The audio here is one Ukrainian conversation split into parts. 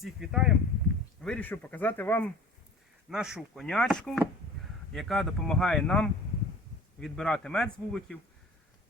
Всіх вітаю! Вирішив показати вам нашу конячку, яка допомагає нам відбирати мед з вуликів.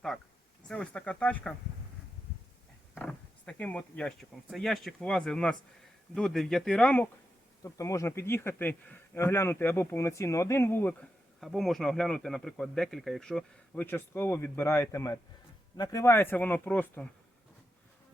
Так, це ось така тачка з таким от ящиком. Цей ящик влазить у нас до 9 рамок. Тобто можна під'їхати, і оглянути або повноцінно один вулик, або можна оглянути, наприклад, декілька, якщо ви частково відбираєте мед. Накривається воно просто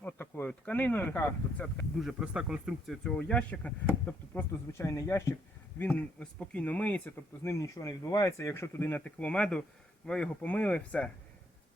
от такою тканиною. Тобто це така дуже проста конструкція цього ящика. Тобто просто звичайний ящик. Він спокійно миється, тобто з ним нічого не відбувається. Якщо туди натекло меду, ви його помили, все.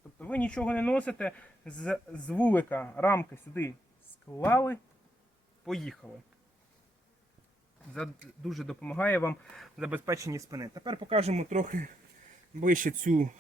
Тобто ви нічого не носите, з, з вулика рамки сюди склали, поїхали. За- Дуже допомагає вам в забезпеченні спини. Тепер покажемо трохи ближче цю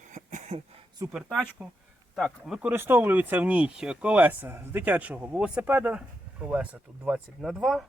супертачку. Так, використовуються в ній колеса з дитячого велосипеда. Колеса тут 20 на 2,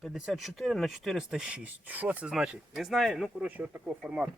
54 на 406. Що це значить? Не знаю. Ну, коротше, от такого формату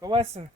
колеса.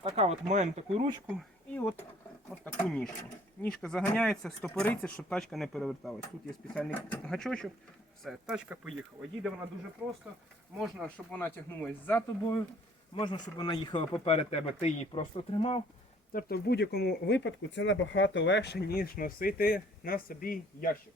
Така от маємо таку ручку і от, от таку ніжку. Ніжка заганяється, стопориться, щоб тачка не переверталась. Тут є спеціальний гачочок. Все, тачка поїхала. Їде вона дуже просто. Можна, щоб вона тягнулася за тобою. Можна, щоб вона їхала поперед тебе, ти її просто тримав. Тобто в будь-якому випадку це набагато легше, ніж носити на собі ящик.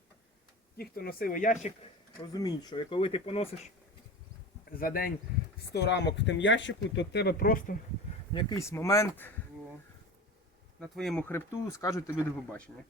Ті, хто носив ящик, розуміють, що коли ти поносиш за день 100 рамок в тим ящику, то тебе просто в якийсь момент на твоєму хребту скажуть тобі до побачення.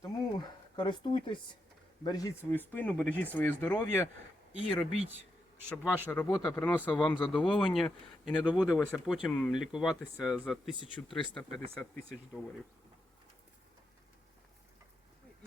Тому користуйтесь, бережіть свою спину, бережіть своє здоров'я і робіть, щоб ваша робота приносила вам задоволення і не доводилося потім лікуватися за 1350 тисяч доларів.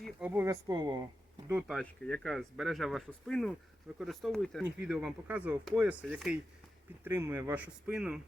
І обов'язково до тачки, яка збереже вашу спину, використовуйте. Я відео вам показував пояс, який підтримує вашу спину,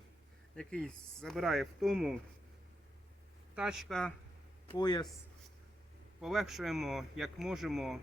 який забирає втому. Тачка, пояс. Полегшуємо як можемо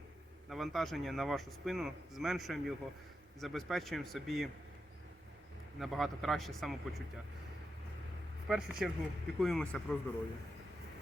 навантаження на вашу спину, зменшуємо його, забезпечуємо собі набагато краще самопочуття. В першу чергу пікуємося про здоров'я.